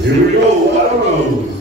Here we go. I don't know.